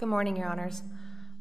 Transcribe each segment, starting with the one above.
Good morning, Your Honors.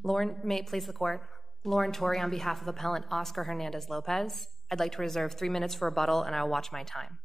Lauren, may it please the court. Lauren Torrey on behalf of appellant Oscar Hernandez Lopez. I'd like to reserve three minutes for rebuttal and I'll watch my time.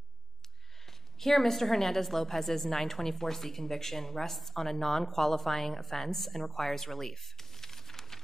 Here, Mr. Hernandez Lopez's 924C conviction rests on a non qualifying offense and requires relief.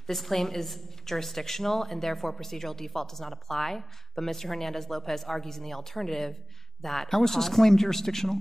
This claim is jurisdictional and therefore procedural default does not apply, but Mr. Hernandez Lopez argues in the alternative that. How is this claim jurisdictional?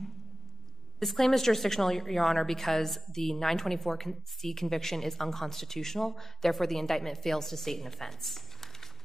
This claim is jurisdictional, Your Honor, because the 924C conviction is unconstitutional. Therefore, the indictment fails to state an offense.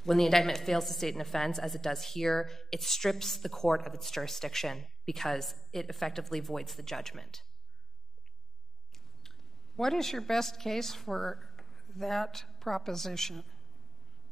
When the indictment fails to state an offense, as it does here, it strips the court of its jurisdiction because it effectively voids the judgment. What is your best case for that proposition,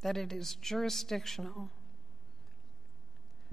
that it is jurisdictional?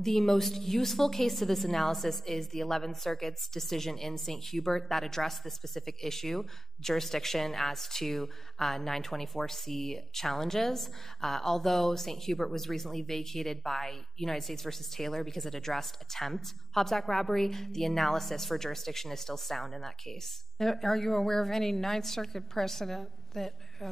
The most useful case to this analysis is the 11th Circuit's decision in St. Hubert that addressed this specific issue, jurisdiction as to uh, 924C challenges. Uh, although St. Hubert was recently vacated by United States versus Taylor because it addressed attempt Hobbs Act robbery, the analysis for jurisdiction is still sound in that case. Are you aware of any Ninth Circuit precedent that uh,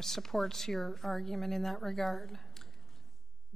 supports your argument in that regard?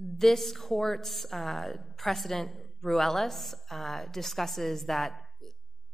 This court's uh, precedent, Ruelas, uh, discusses that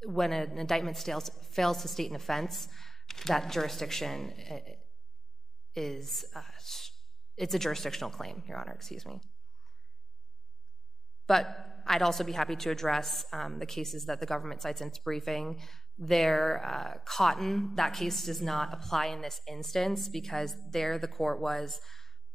when an indictment fails, to state an offense, that jurisdiction uh, is it's a jurisdictional claim, Your Honor. Excuse me. But I'd also be happy to address um, the cases that the government cites in its briefing. There, Cotton, that case does not apply in this instance because there the court was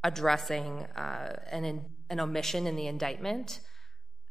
addressing uh, an, an omission in the indictment.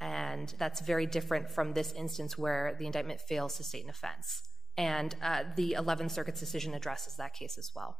And that's very different from this instance where the indictment fails to state an offense. And uh, the 11th Circuit's decision addresses that case as well.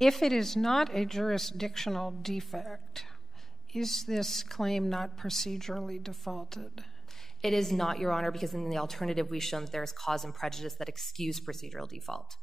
If it is not a jurisdictional defect, is this claim not procedurally defaulted? It is not, Your Honor, because in the alternative, we've shown that there is cause and prejudice that excuse procedural default.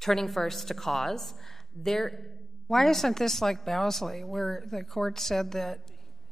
Turning first to cause, there why isn't this like Bousley, where the court said that,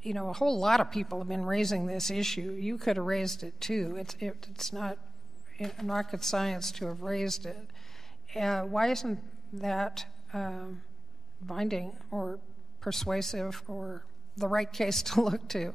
you know, a whole lot of people have been raising this issue? You could have raised it too. It's, it, it's not rocket science to have raised it. Uh, why isn't that um, binding or persuasive or the right case to look to?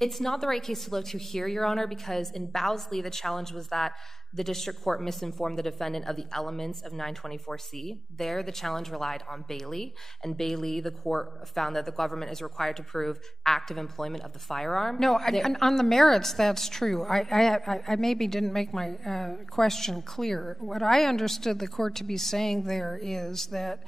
It's not the right case to look to here, Your Honor, because in Bousley, the challenge was that the district court misinformed the defendant of the elements of 924C. There, the challenge relied on Bailey, and Bailey, the court found that the government is required to prove active employment of the firearm. No, I, on the merits, that's true. I, I, I maybe didn't make my uh, question clear. What I understood the court to be saying there is that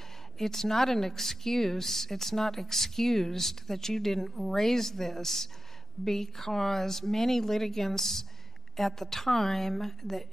it's not an excuse, it's not excused that you didn't raise this because many litigants at the time that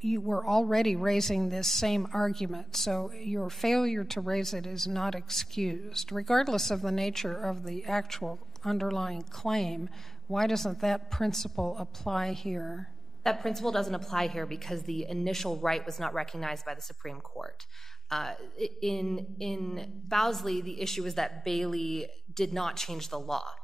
you were already raising this same argument. So your failure to raise it is not excused. Regardless of the nature of the actual underlying claim, why doesn't that principle apply here? That principle doesn't apply here because the initial right was not recognized by the Supreme Court. Uh, in in Bousley, the issue is that Bailey did not change the law.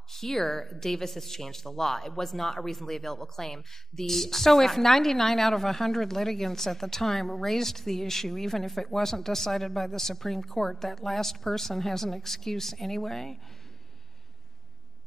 Here, Davis has changed the law. It was not a reasonably available claim. The so, if 99 out of 100 litigants at the time raised the issue, even if it wasn't decided by the Supreme Court, that last person has an excuse anyway.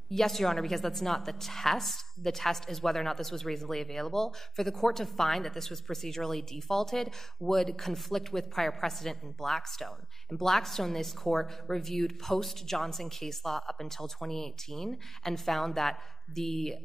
Yes, Your Honor, because that's not the test. The test is whether or not this was reasonably available. For the court to find that this was procedurally defaulted would conflict with prior precedent in Blackstone. In Blackstone, this court reviewed post Johnson case law up until 2018 and found that the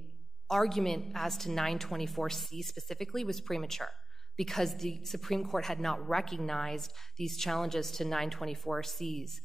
argument as to 924C specifically was premature because the Supreme Court had not recognized these challenges to 924Cs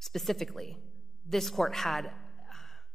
specifically. This court had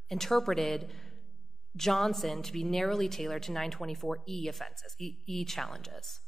interpreted Johnson to be narrowly tailored to 924E offenses, E challenges.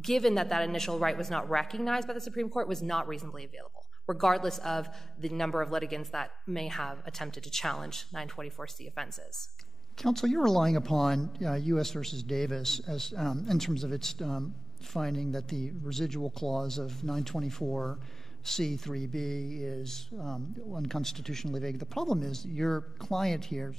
Given that that initial right was not recognized by the Supreme Court, was not reasonably available, regardless of the number of litigants that may have attempted to challenge 924C offenses. Counsel, you're relying upon uh, U.S. versus Davis as um, in terms of its um, finding that the residual clause of 924 C3B is um, unconstitutionally vague. The problem is your client here,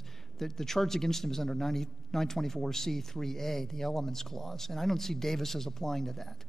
the, the charge against him is under 90, 924C3A, the elements clause, and I don't see Davis as applying to that.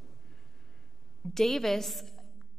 Davis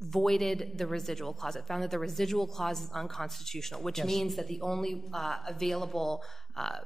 voided the residual clause. It found that the residual clause is unconstitutional, which Yes. means that the only uh, available uh,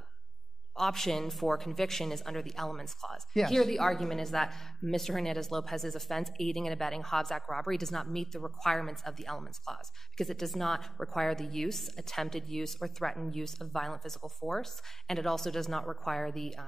option for conviction is under the elements clause. Here, the argument is that Mr. Hernandez Lopez's offense, aiding and abetting Hobbs Act robbery, does not meet the requirements of the elements clause because it does not require the use, attempted use, or threatened use of violent physical force, and it also does not require the uh,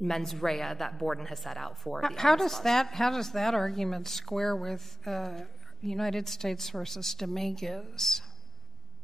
mens rea that Borden has set out for the elements does clause. that, how does that argument square with uh, United States versus Dominguez?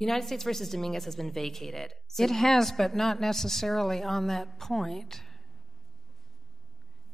United States versus Dominguez has been vacated. So It has, but not necessarily on that point.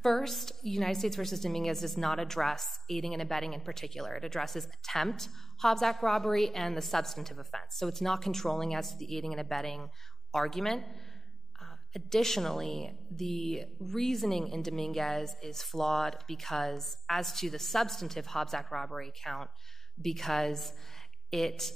First, United States versus Dominguez does not address aiding and abetting in particular. It addresses attempt Hobbs Act robbery and the substantive offense. So it's not controlling as to the aiding and abetting argument. Uh, additionally, the reasoning in Dominguez is flawed because, as to the substantive Hobbs Act robbery count, because it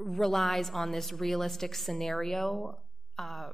relies on this realistic scenario, uh,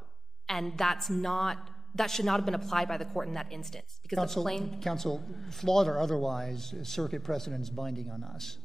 and that's not that should not have been applied by the court in that instance because the Counsel, plain counsel, flawed or otherwise, circuit precedent is binding on us.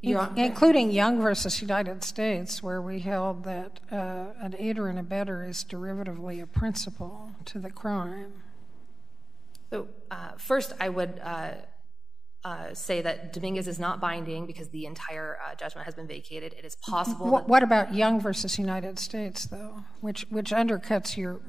Your Including Young versus United States, where we held that uh, an aider and abetter is derivatively a principal to the crime. So, uh, first, I would say that Dominguez is not binding because the entire uh, judgment has been vacated. It is possible. What about Young versus United States, though, which which undercuts your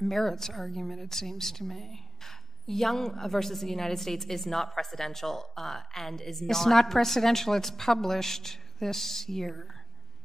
merits argument? It seems to me Young versus the United States is not precedential uh, and is not. it's not precedential. It's published this year.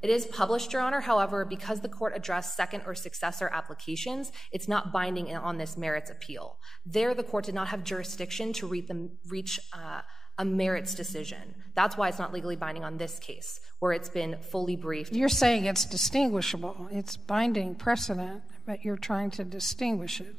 It is published, Your Honor. However, because the court addressed second or successor applications, it's not binding on this merits appeal. There, the court did not have jurisdiction to reach uh, a merits decision. That's why it's not legally binding on this case, where it's been fully briefed. You're saying it's distinguishable. It's binding precedent, but you're trying to distinguish it.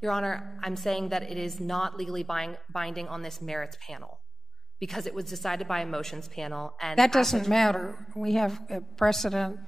Your Honor, I'm saying that it is not legally bind- binding on this merits panel because it was decided by a motions panel. And That doesn't matter. We have a precedent,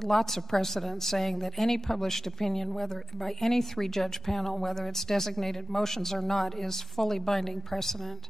lots of precedent saying that any published opinion, whether by any three judge panel, whether it's designated motions or not, is fully binding precedent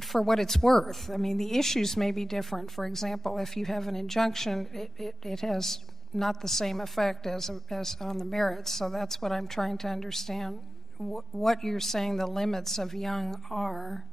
for what it's worth. I mean, the issues may be different. For example, if you have an injunction, it, has not the same effect as, as on the merits. So that's what I'm trying to understand. Wh- What you're saying the limits of Young are.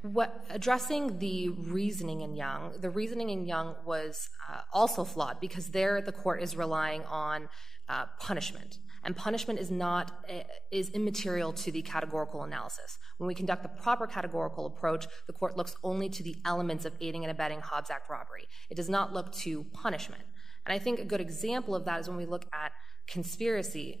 What, addressing the reasoning in Young, the reasoning in Young was uh, also flawed because there the court is relying on uh, punishment, and punishment is not uh, is immaterial to the categorical analysis. When we conduct the proper categorical approach, the court looks only to the elements of aiding and abetting Hobbs Act robbery. It does not look to punishment. And I think a good example of that is when we look at conspiracy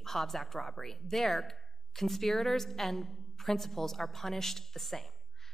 Hobbs Act robbery. There, conspirators and principals are punished the same.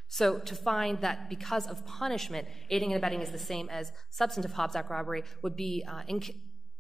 So to find that because of punishment, aiding and abetting is the same as substantive Hobbs Act robbery would be uh, inc-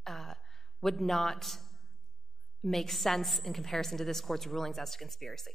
uh, would not make sense in comparison to this court's rulings as to conspiracy.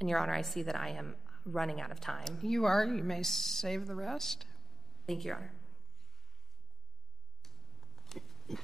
And Your Honor, I see that I am running out of time. You are, you may save the rest. Thank you, Your Honor.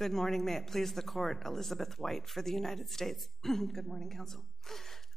Good morning. May it please the court, Elizabeth White for the United States. Good morning, counsel.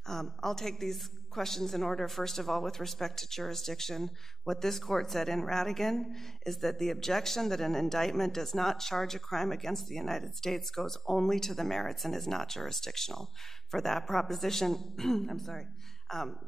Um, I'll take these questions in order. First of all, with respect to jurisdiction, what this court said in Ratigan is that the objection that an indictment does not charge a crime against the United States goes only to the merits and is not jurisdictional. For that proposition, I'm sorry,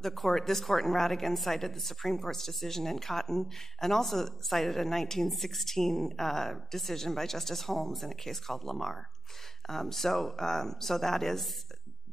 the court, this court in Ratigan cited the Supreme Court's decision in Cotton and also cited a 1916 uh, decision by Justice Holmes in a case called Lamar. Um, so, um, so that is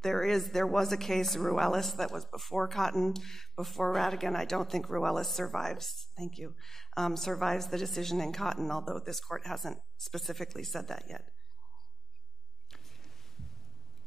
there is there was a case Ruelas that was before Cotton, before Ratigan. I don't think Ruelas survives. Thank you. Um, survives the decision in Cotton, although this court hasn't specifically said that yet.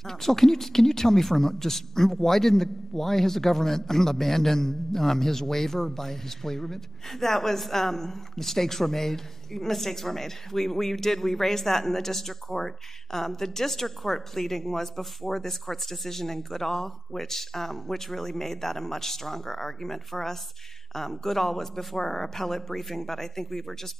So can you can you tell me for a moment just why didn't the why has the government abandoned um, his waiver by his plea agreement? That was um, mistakes were made. Mistakes were made. We we did we raised that in the district court. Um, the district court pleading was before this court's decision in Goodall, which um, which really made that a much stronger argument for us. Um, Goodall was before our appellate briefing, but I think we were just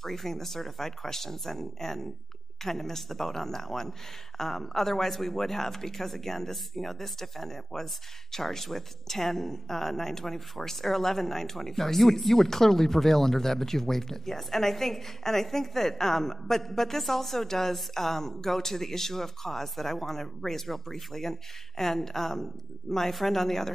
briefing the certified questions and and kind of missed the boat on that one. Um, otherwise, we would have because again, this you know this defendant was charged with 10 uh, 924 or 11 924. No, you would you would clearly prevail under that, but you've waived it. Yes, and I think and I think that um, but but this also does um, go to the issue of cause that I want to raise real briefly, and and um, my friend on the other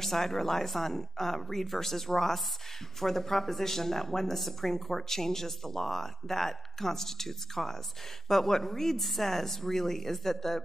side relies on uh, Reed versus Ross for the proposition that when the Supreme Court changes the law, that constitutes cause. But what Reed says really is that the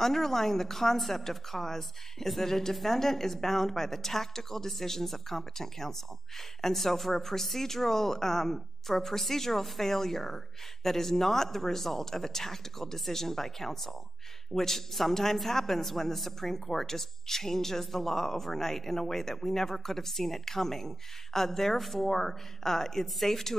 underlying the concept of cause is that a defendant is bound by the tactical decisions of competent counsel. And so for a procedural um, for a procedural failure that is not the result of a tactical decision by counsel which sometimes happens when the supreme court just changes the law overnight in a way that we never could have seen it coming uh, therefore uh, it's safe to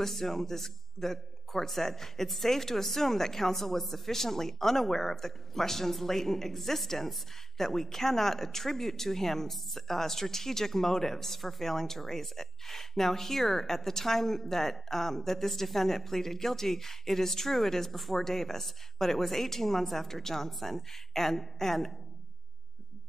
assume this the court said it's safe to assume that counsel was sufficiently unaware of the question's latent existence that we cannot attribute to him uh, strategic motives for failing to raise it. Now here at the time that um, that this defendant pleaded guilty it is true it is before davis but it was 18 months after johnson. And and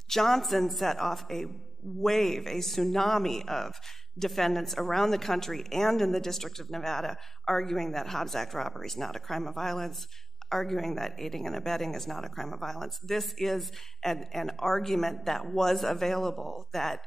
johnson set off a wave a tsunami of defendants around the country and in the district of nevada arguing that hobbs act robbery is not a crime of violence arguing that aiding and abetting is not a crime of violence. This is an, argument that was available that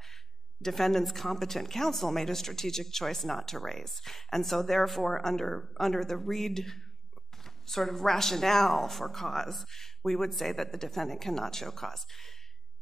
defendants competent counsel made a strategic choice not to raise. And so therefore under under the reed sort of rationale for cause we would say that the defendant cannot show cause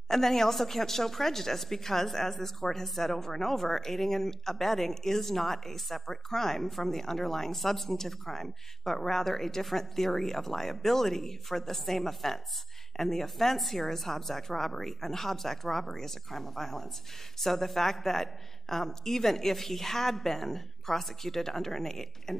and then he also can't show prejudice because as this court has said over and over aiding and abetting is not a separate crime from the underlying substantive crime but rather a different theory of liability for the same offense. And the offense here is hobbs act robbery and hobbs act robbery is a crime of violence. So the fact that um, even if he had been prosecuted under an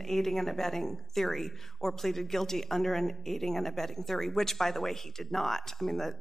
aiding and abetting theory or pleaded guilty under an aiding and abetting theory which by the way he did not i mean the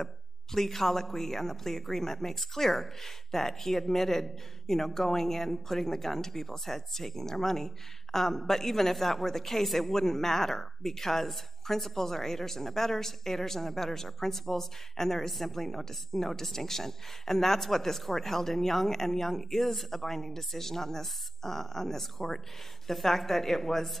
plea colloquy and the plea agreement makes clear that he admitted you know going in putting the gun to people's heads taking their money. Um, but even if that were the case it wouldn't matter because principals are aiders and abettors. Aiders and abettors are principals and there is simply no no distinction. And that's what this court held in young and young is a binding decision on this uh, on this court. The fact that it was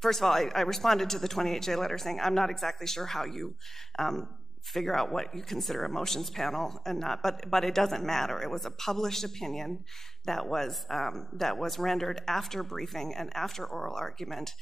first of all I, I responded to the 28j letter saying i'm not exactly sure how you um, figure out what you consider a motions panel and not but but it doesn't matter. It was a published opinion that was um, that was rendered after briefing and after oral argument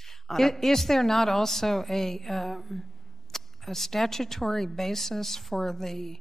is there not also a um, a statutory basis for the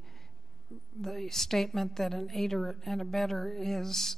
the statement that an aider and abettor is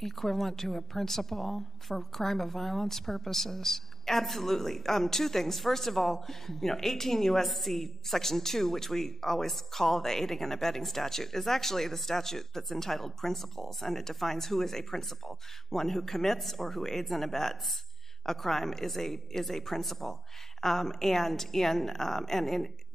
equivalent to a principal for crime of violence purposes absolutely. Um, two things. First of all you know 18 usc section 2 which we always call the aiding and abetting statute is actually the statute that's entitled principals and it defines who is a principal. One who commits or who aids and abets a crime is a is a principal. Um, and in um, and in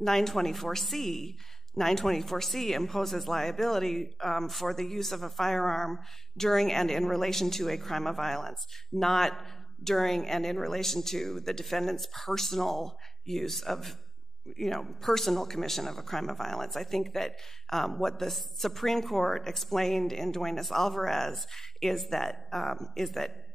924c 924c imposes liability um, for the use of a firearm during and in relation to a crime of violence not during and in relation to the defendant's personal use of you know personal commission of a crime of violence. I think that um, what the supreme court explained in duenas alvarez is that um, is that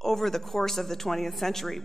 over the course of the 20th century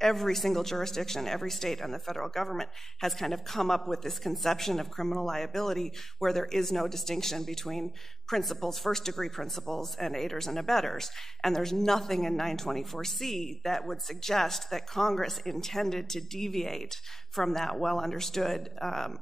every single jurisdiction every state and the federal government has kind of come up with this conception of criminal liability where there is no distinction between principals first degree principals and aiders and abettors. And there's nothing in 924c that would suggest that congress intended to deviate from that well understood um,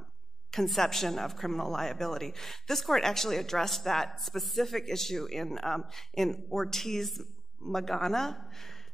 conception of criminal liability. This court actually addressed that specific issue in um,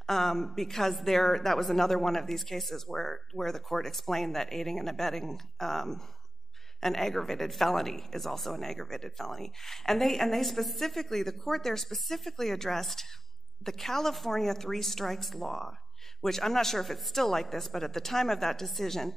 um, because there that was another one of these cases where where the court explained that aiding and abetting um, an aggravated felony is also an aggravated felony. And they and they specifically, the court there specifically addressed the California three strikes law, which I'm not sure if it's still like this, but at the time of that decision,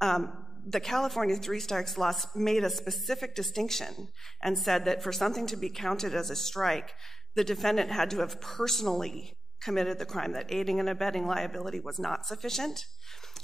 um, the California three strikes law made a specific distinction and said that for something to be counted as a strike, the defendant had to have personally committed the crime, that aiding and abetting liability was not sufficient,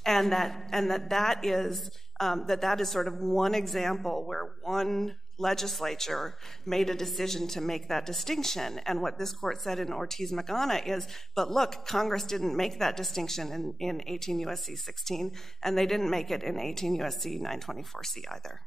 and that and that that is um, that that is sort of one example where one legislature made a decision to make that distinction. And what this court said in Ortiz Magana is, but look, Congress didn't make that distinction in, in 18 U.S.C. 16, and they didn't make it in 18 U.S.C. 924C either.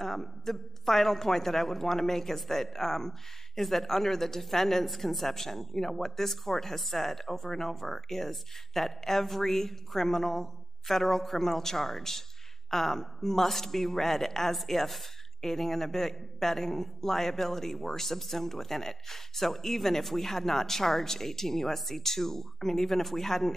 Um, the final point that I would want to make is that um, is that under the defendant's conception, you know, what this court has said over and over is that every criminal, federal criminal charge um, must be read as if aiding and abetting liability were subsumed within it. So even if we had not charged 18 U.S.C. 2, I mean, even if we hadn't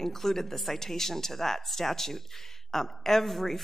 included the citation to that statute, every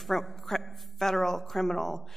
federal criminal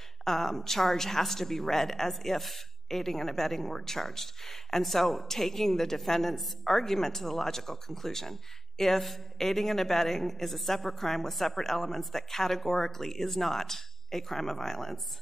charge has to be read as if aiding and abetting were charged. And so taking the defendant's argument to the logical conclusion, if aiding and abetting is a separate crime with separate elements that categorically is not a crime of violence,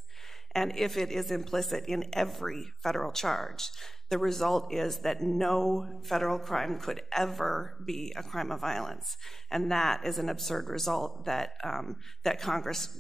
and if it is implicit in every federal charge, the result is that no federal crime could ever be a crime of violence. And that is an absurd result that, um, that Congress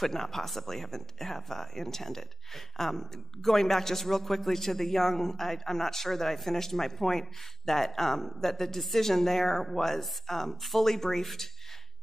could not possibly have, have uh, intended. Um, going back just real quickly to the young, I, am not sure that I finished my point that, um, that the decision there was um, fully briefed.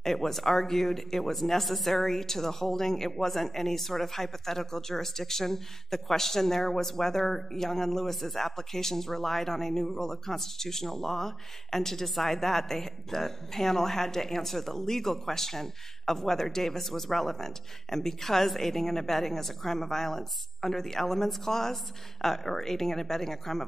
It was argued, it was necessary to the holding. It wasn't any sort of hypothetical jurisdiction. The question there was whether Young and Lewis's applications relied on a new rule of constitutional law. And to decide that, the panel had to answer the legal question of whether Davis was relevant. And because aiding and abetting is a crime of violence under the Elements Clause, uh, or aiding and abetting a crime of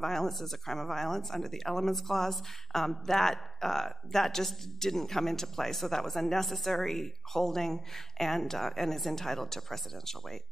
violence is a crime of violence under the Elements Clause, um, that, uh, that just didn't come into play. So that was a necessary holding and, uh, and is entitled to precedential weight.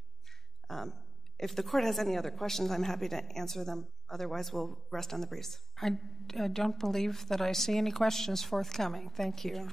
Um, if the court has any other questions, I'm happy to answer them. Otherwise, we'll rest on the briefs. I, I don't believe that I see any questions forthcoming. Thank you.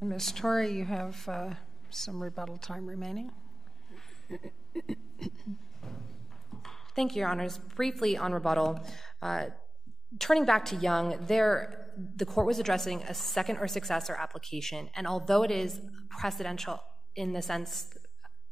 Ms. Torrey, you have uh, some rebuttal time remaining. Thank you, Your Honors. Briefly on rebuttal, uh, turning back to Young, there the court was addressing a second or successor application, and although it is precedential in the sense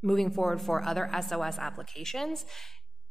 moving forward for other SOS applications,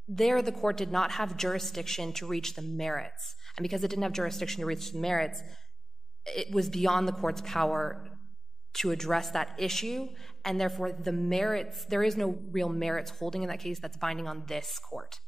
there the court did not have jurisdiction to reach the merits. And because it didn't have jurisdiction to reach the merits, it was beyond the court's power to address that issue, and therefore the merits, there is no real merits holding in that case that's binding on this court.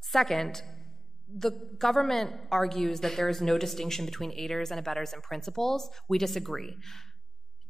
Second, the government argues that there is no distinction between aiders and abettors and principals. We disagree.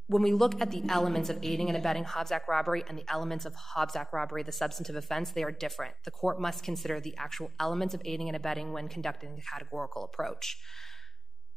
When we look at the elements of aiding and abetting Hobbs Act robbery and the elements of Hobbs Act robbery, the substantive offense, they are different. The court must consider the actual elements of aiding and abetting when conducting the categorical approach.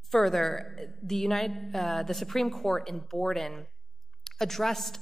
Further, the, United, uh, the Supreme Court in Borden addressed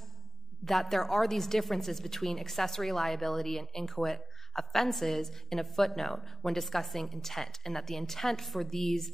that there are these differences between accessory liability and inchoate offenses in a footnote when discussing intent, and that the intent for these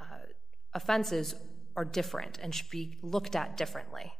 uh, offenses are different and should be looked at differently.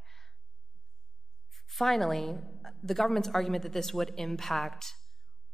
Finally, the government's argument that this would impact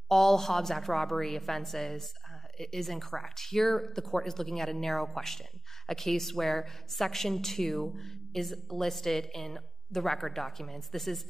all Hobbs Act robbery offenses uh, is incorrect. Here, the court is looking at a narrow question a case where Section 2 is listed in the record documents. This is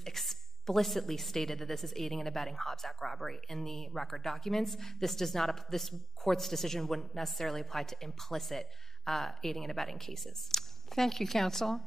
explicitly stated that this is aiding and abetting Hobbs Act robbery in the record documents. This does not. This court's decision wouldn't necessarily apply to implicit uh, aiding and abetting cases. Thank you, counsel.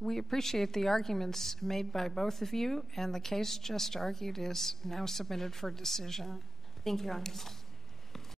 We appreciate the arguments made by both of you, and the case just argued is now submitted for decision. Thank you, Your Honors.